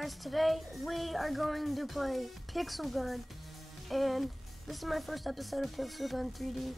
guys, today we are going to play Pixel Gun and this is my first episode of Pixel Gun 3D.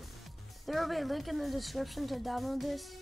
There will be a link in the description to download this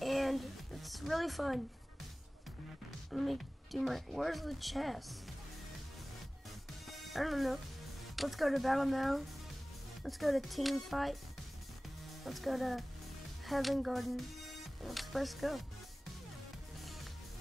and it's really fun. Let me do my, where's the chest? I don't know. Let's go to battle now. Let's go to team fight. Let's go to Heaven Garden. Let's first go.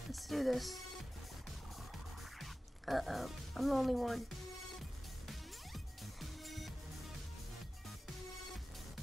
Let's do this. Uh-oh, I'm the only one.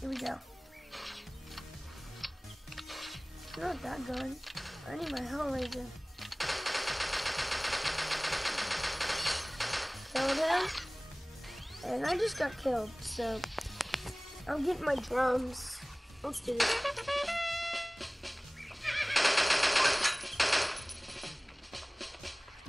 Here we go. Not that gun. I need my Hellraiser. Killed him. And I just got killed, so I'm getting my drums. Let's do this.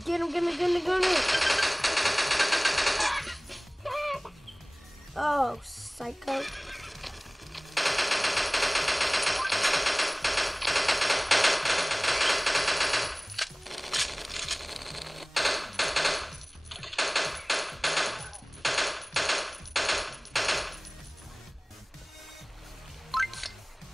Get him, get him, get him, get him. Oh, psycho.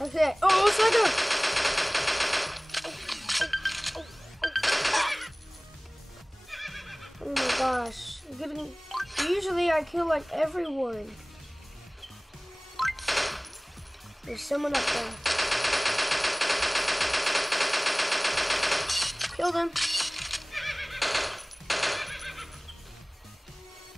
Okay. Oh, psycho. Like everyone. There's someone up there. Kill them.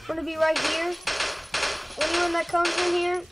I'm gonna be right here. Anyone that comes in here,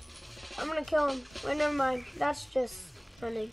I'm gonna kill him. Wait, never mind. That's just funny.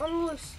I'm loose.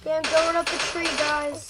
Okay, I'm going up the tree, guys.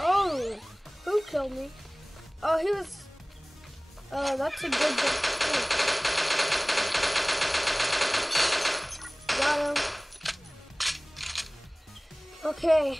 Oh, who killed me? Oh, he was. Oh, that's a good. Got him. Okay,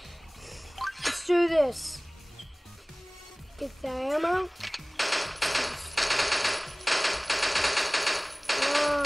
let's do this. Get the ammo. Oh.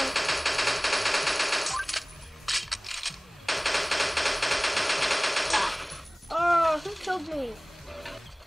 Oh, who killed me?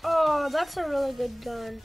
Oh, that's a really good gun.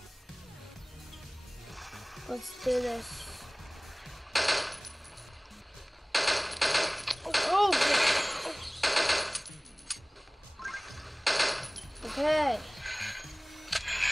Let's do this.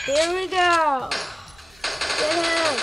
Here we go. Get him.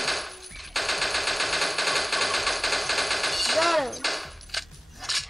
Got him.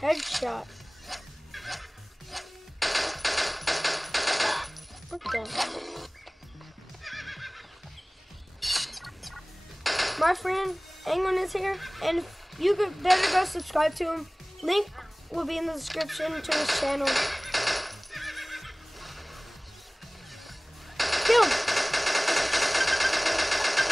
Headshot. The? My friend Angwin is here, and you could better go subscribe to him. Link will be in the description to his channel.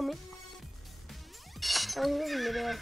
Killed me? Oh, he was in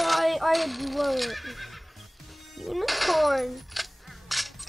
I, I won't. Unicorn.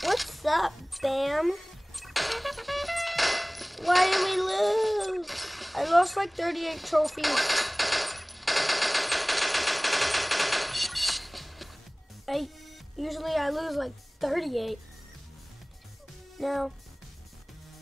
What's up, Bam? Why did we lose? I lost like 38 trophies. I lose like 38. Now,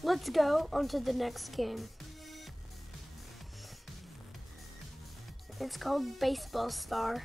let's go on to the next game. It's called Baseball Star.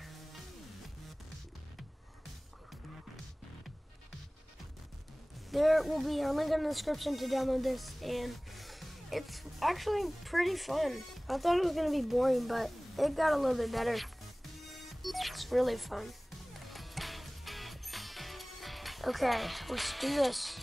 There will be a link in the description to download this, and it's actually pretty fun. I thought it was going to be boring, but it got a little bit better. It's really fun. Okay, let's do this.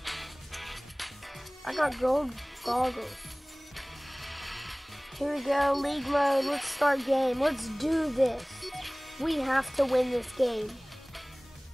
I got gold goggles. Here we go, league mode. Let's start game. Let's do this. we have to win this game.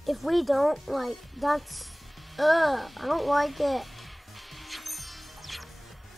If we don't, like, that's, ugh, I don't like it.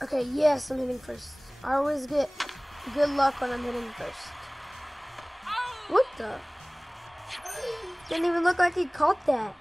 Okay, yes, I'm hitting first. I always get good luck when I'm hitting first. What the? Didn't even look like he caught that.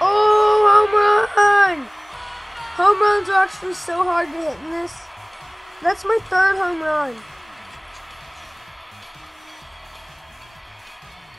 Oh, home run! Home runs are actually so hard to hit in this. That's my third home run.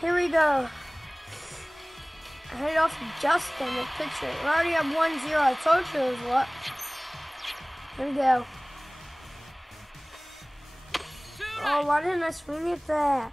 Here we go. I hit it off Justin, the pitcher. We already have 1-0. I told you it was what. Here we go. Oh, why didn't I swing at that?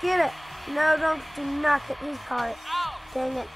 Get it. No, don't do not get. He's caught it. Dang it.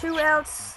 Two outs.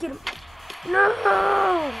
Get him. No!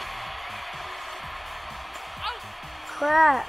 Crap.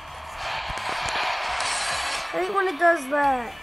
I hate when it does that.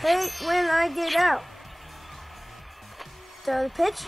Hate when I get out. Throw the pitch.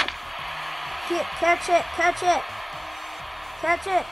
Get, catch it, catch it. Catch it.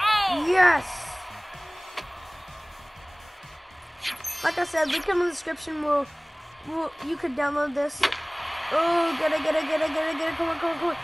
Oh! Yes! Like I said, link in the description will, will you could download this. Oh, get it, get it, get it, get it, get it. Come on, come on, come on.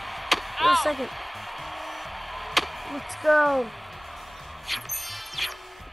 Wait a second. Let's go.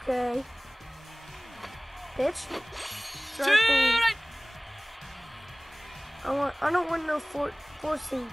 Okay. Pitch. Striking. I want. I don't want no for, four-seam.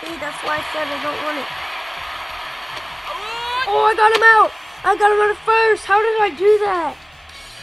See, that's why I said I don't want it. Oh, I got him out. I got him of first. How did I do that?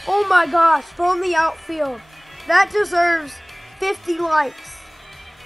Oh my gosh, from the outfield. That deserves 50 likes.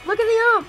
Look at the ump.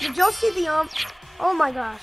Did y'all see the ump? Oh my gosh.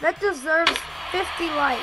That deserves 50 likes.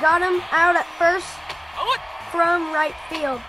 Got him out at first from right field.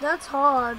That's hard.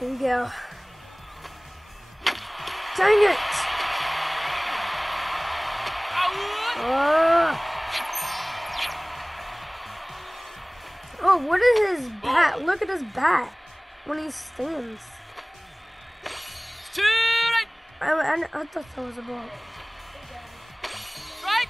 Here we go. Dang it! Uh. Oh, what is his bat? Look at his bat when he stands. I, I, I thought that was a ball. Strike.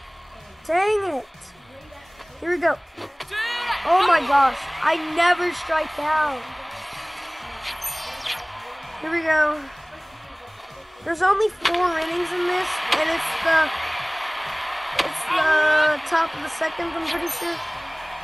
Dang it. Here we go. Oh my gosh. I never strike out. Here we go. There's only four innings in this, and it's the the top of the second, I'm pretty sure.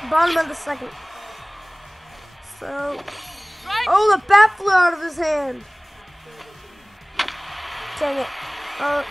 Bottom of the second. So Oh the bat flew out of his hand. Dang it. Uh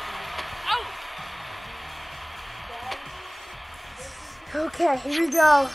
Okay, here we go.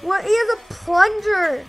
What he has a plunger.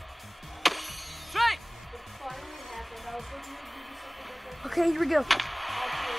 Okay, here we go.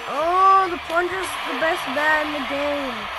Oh, the plunger's the best bat in the game.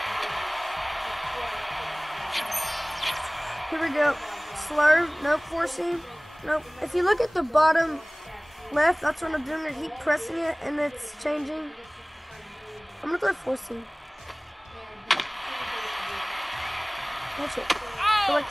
Here we go. Slurve, nope, four-seam. Nope. If you look at the bottom left, that's what I'm doing. I keep pressing it and it's changing. I'm gonna throw four-seam. Watch it. Go like.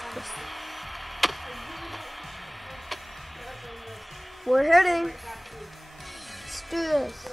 We're hitting. Let's do this.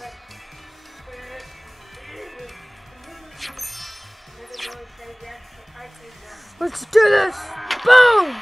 Let's do this! Boom!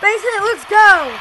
Base hit, let's go!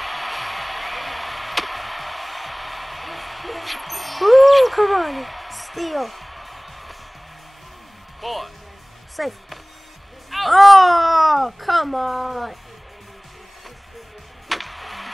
Ooh, come on. Steal. Four. Safe. Oh, come on.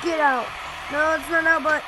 Get out. No, it's not out, but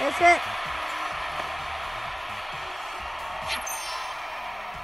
it's it.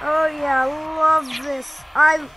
Oh yeah, I love this. I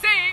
See?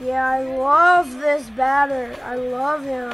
yeah, I love this batter. I love him.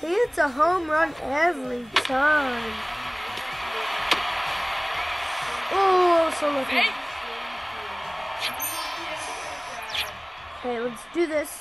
He hits a home run every time. Oh, so lucky. Okay, let's do this.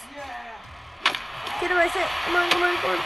Get away, sit. Come on, come on, come on.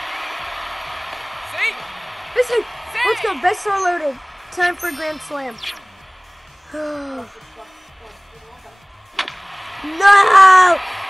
Hit. Let's go. Base are loaded. Time for a grand slam. No!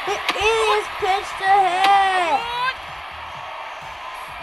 It is pitched a hit.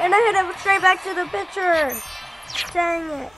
And I hit it straight back to the pitcher. Dang it.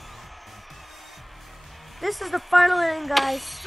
This is the final inning, guys.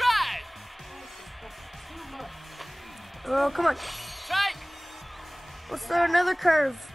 Oh, come on. Strike! Let's throw another curve.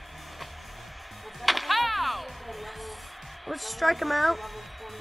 Let's strike him out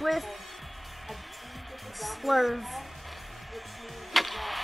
with Slurve.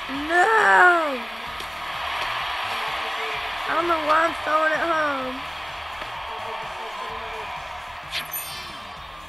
No! I don't know why I'm throwing it home.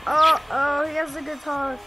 Oh, oh, he has a guitar.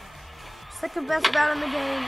Second best bat in the game.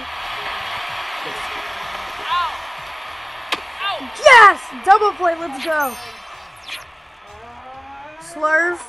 Yes! Double play, let's go. Slurve.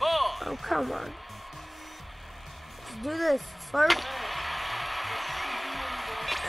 Oh, come on. Do this. first.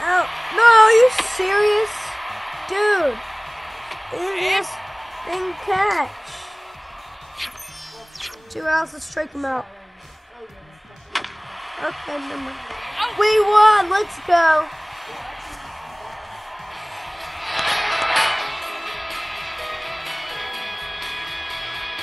Oh, no, are you serious? Dude. Easiest thing catch. Two outs, let's strike him out. Okay. We won, let's go.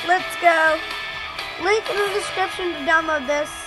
Let's go. Link in the description to download this.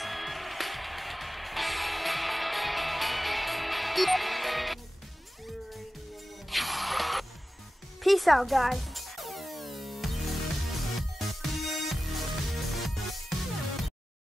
Out, guys.